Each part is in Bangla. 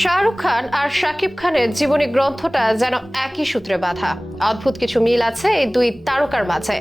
শাহরুখ খান আর শাকিব খানের জীবনী গ্রন্থটা যেন একই সূত্রে বাঁধা। অদ্ভুত কিছু মিল আছে এই দুই তারকার মাঝে।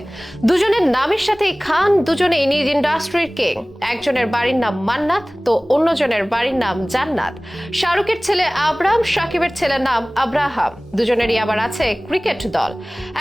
দুজনের নামের সাথেই খান, দুজনেই নিজ ইন্ডাস্ট্রির কিং। একজনের বাড়ির নাম মান্নাত, তো অন্যজনের বাড়ির নাম জান্নাত। শাহরুখের ছেলে আবরাম, শাকিবের ছেলের নাম আব্রাহাম। দুজনেরই আবার আছে ক্রিকেট দল।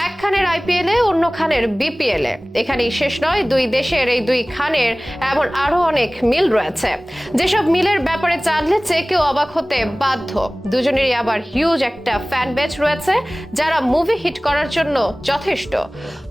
এক খানের আইপিএল এ অন্য খানের বিপিএল এখানেই শেষ নয়, দুই দেশের এই দুই খানের এমন আরও অনেক মিল রয়েছে। যেসব মিলের ব্যাপারে জানলে কেউ অবাক হতে বাধ্য। দুজনেরই আবার হিউজ একটা ফ্যান বেচ রয়েছে, যারা মুভি হিট করার জন্য যথেষ্ট।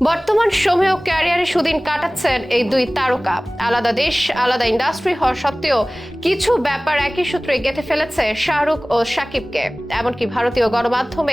বর্তমান সময়েও ক্যারিয়ারে সুদিন কাটাচ্ছেন এই দুই তারকা। আলাদা দেশ, আলাদা ইন্ডাস্ট্রি হওয়া সত্ত্বেও কিছু ব্যাপার একই সূত্রে গেঁথে ফেলেছে শাহরুখ ও শাকিবকে এমনকি ভারতীয় গণমাধ্যমে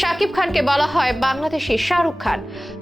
শাকিব খানকে বলা হয় বাংলাদেশি শাহরুখ খান।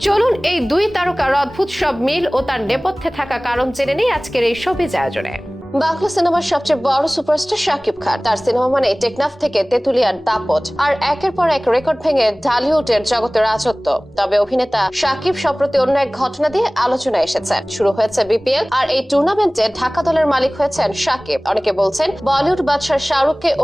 চলুন এই দুই তারকার অদ্ভুত সব মিল ও তার নেপথ্যে থাকা কারণ জেনে নেই আজকের এই সবিজ আয়োজনে। বাংলা সিনেমার সবচেয়ে বড় সুপারস্টার শাকিব খান। তার সিনেমা মানে টেকনাফ থেকে তেতুলিয়ার দাপট, আর একের পর এক রেকর্ড ভেঙে ঢালিউডের জগতের রাজত্ব। তবে অভিনেতা শাকিব, সম্প্রতি অন্য এক ঘটনা দিয়ে আলোচনা এসেছে শুরু হয়েছে বিপিএল, আর এই টুর্নামেন্টে ঢাকা দলের মালিক হয়েছেন শাকিব। অনেকে বলছেন, বলিউড বাদশাহ শাহরুখকে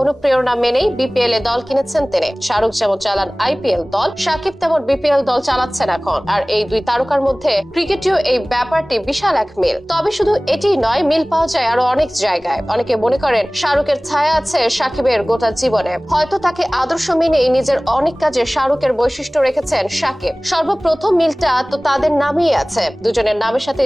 অনুপ্রেরণা মেনেই বিপিএল এ দল কিনেছেন তিনি। শাহরুখ যেমন চালান আইপিএল দল, শাকিব তেমন বিপিএল দল চালাচ্ছেন এখন। আর এই দুই তারকার মধ্যে ক্রিকেটীয় এই ব্যাপারটি বিশাল এক মিল। তবে শুধু এটি নয়, মিল পাওয়া যায় আরও অনেক জায়গায়। অনেকে মনে করেন শাহরুখের ছায়া আছে সাকিবের গোটা জীবনে। হয়তো তাকে আদর্শ মেনেই নিজের অনেক কাজে শাহরুখের বৈশিষ্ট্য রেখেছেন সাকিব। সর্বপ্রথম মিলটা তো তাদের নামেই আছে। দুজনের নামের সাথে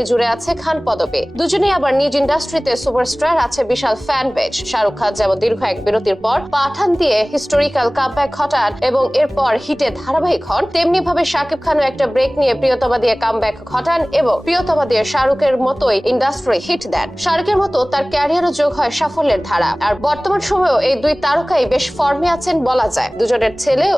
জুড়ে আছে খান পদবী। দুজনেই আবার নিজ ইন্ডাস্ট্রিতে সুপারস্টার আছে বিশাল ফ্যান বেজ শাহরুখ খান যেমন দীর্ঘ এক বিরতির পর পাঠান দিয়ে হিস্টোরিক্যাল কামব্যাক ঘটান এবং এরপর হিটে ধারাবাহিক হন তেমনি ভাবে শাকিব খানও একটা ব্রেক নিয়ে প্রিয়তমা দিয়ে কামব্যাক ঘটান এবং প্রিয়তমা দিয়ে শাহরুখের মতোই ইন্ডাস্ট্রি হিট দেন। শাহরুখের মতো তার ক্যারিয়ারও যোগ হয় সাফল্যের ধারা। আর বর্তমান সময়েও এই দুই তারকাই বেশ ফর্মে আছেন বলা যায়। দুজনের ছেলে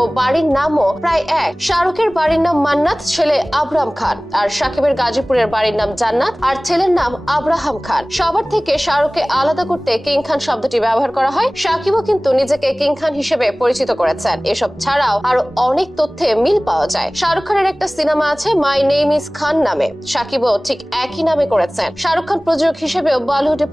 ও বাড়ির নামও প্রায় এক। শাহরুখের বাড়ির নাম মান্নাত, ছেলে আবরাম খান। আর সাকিবের গাজীপুরের বাড়ির নাম জান্নাত, আর ছেলের নাম আব্রাহাম খান। সবার থেকে শাহরুখকে আলাদা করতে কিং খান শব্দটি ব্যবহার করা হয়। সাকিবও কিন্তু নিজেকে কিং খান হিসেবে পরিচিত করেছেন। এসব ছাড়াও আরও অনেক তথ্যে মিল পাওয়া যায়। শাহরুখ খানের একটা সিনেমা আছে মাই নেম ইজ খান নামে। সাকিবও ঠিক একই নামে করেছেন। শাহরুখ খান প্রযোজক হিসেবেও বলিউডে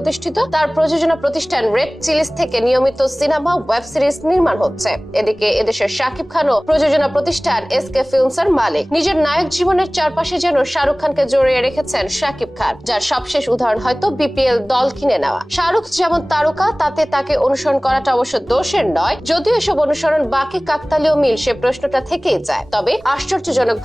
প্রতিষ্ঠিত। তার প্রযোজনা প্রতিষ্ঠান রেড চিলিস থেকে নিয়মিত সিনেমা ওয়েব সিরিজ নির্মাণ হচ্ছে। এদিকে এদেশের শাকিব খানও প্রযোজনা প্রতিষ্ঠান এস কে ফিল্মস এর মালিক। নিজের নায়ক জীবনের চারপাশে যেন শাহরুখ খানকে জড়িয়ে রেখেছেন শাকিব খান, যার সবশেষ উদাহরণ হয়তো বিপিএল দল কিনে নেওয়া। শাহরুখ যেমন তারকা, তাতে তাকে অনুসরণ করাটা অবশ্য দোষের নয়। যদিও এসব অনুসরণ বাকি কাকতালীয় মিল, সে প্রশ্নটা থেকেই যায়। তবে আশ্চর্যজনক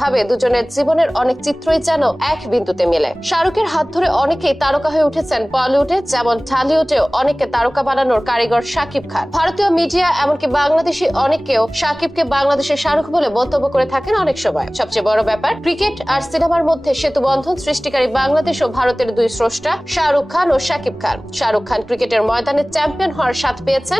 ভাবে দুজনের জীবনের অনেক চিত্রই যেন এক বিন্দুতে মেলে। শাহরুখের হাত ধরে অনেকেই তারকা হয়ে উঠেছেন বলিউডে যেমন ঢালিউডেও অনেককে তারকা বানানোর কারিগর শাকিব খান। ভারতীয় মিডিয়া এমনকি বাংলাদেশি অনেকেও শাকিবকে বাংলাদেশের শাহরুখ বলে মন্তব্য করে থাকেন অনেক সময়। সবচেয়ে বড় ব্যাপার, ক্রিকেট আর সিনেমার মধ্যে সেতু বন্ধন সৃষ্টিকারী বাংলাদেশ ও ভারতের দুই স্রষ্টা শাহরুখ খান ও শাকিব খান। শাহরুখ খান ক্রিকেটের ময়দানে চ্যাম্পিয়ন হওয়ার স্বাদ পেয়েছেন।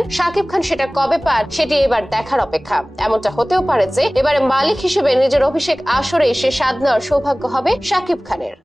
শাকিব খান সেটা কবে পান, সেটি এবার দেখার অপেক্ষা। এমনটা হতেও পারে যে, এবারে মালিক হিসেবে নিজের অভিষেক আসরে সে স্বাদ নেওয়ার সৌভাগ্য হবে শাকিব খানের।